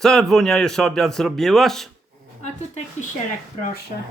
Co, Wunia, już obiad zrobiłaś? A tutaj kisielek proszę.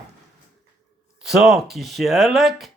Co, kisielek?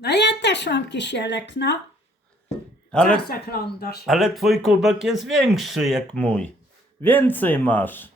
No ja też mam kisielek, no. Ale, Co zaglądasz? ale twój kubek jest większy jak mój. Więcej masz.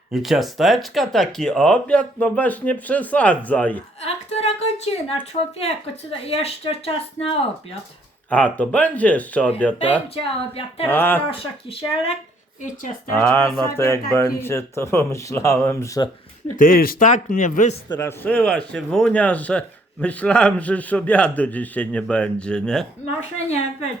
I ciasteczka, taki obiad, no weź nie przesadzaj. A która godzina, człowieku? Co, jeszcze czas na obiad. A, to będzie jeszcze obiad, tak? Będzie obiad. Teraz A. proszę kisielek i ciasteczka A, no sobie to jak będzie, to pomyślałem, że ty już tak mnie wystraszyła się, Wunia, że myślałem, że już obiadu dzisiaj nie będzie, nie? Może nie być,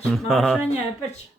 No. może nie być.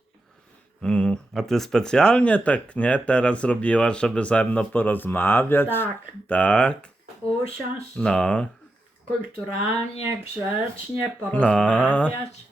Mm, a ty specjalnie tak, nie? Teraz zrobiła, żeby ze mną porozmawiać. Tak, Tak, usiąść, no. kulturalnie, grzecznie porozmawiać.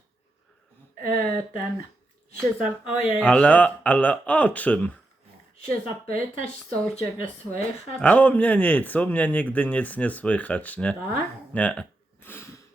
E, ten, się za, ojej, Ale, ale o czym? się, się zapytać, co u ciebie słychać. A u mnie nic, u mnie nigdy nic nie słychać, nie? Tak? Nie.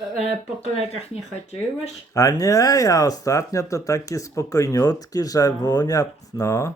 E, po kolegach nie chodziłeś? A nie, ja ostatnio to taki spokojniutki, że Wunia, no,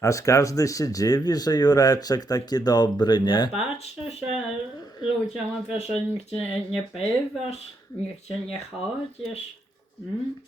aż każdy się dziwi, że Jureczek taki dobry, nie? Patrzę, że ludzie mówią, że nigdzie nie bywasz, nigdzie nie chodzisz. Mm?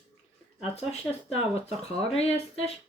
A co się stało? Co chory jesteś?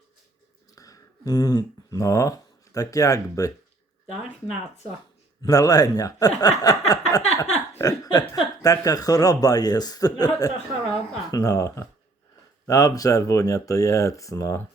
Mm, No, tak jakby. Tak? Na co? Na lenia. Taka choroba jest. No to choroba. No. Dobrze, Wunia, to jedz, no.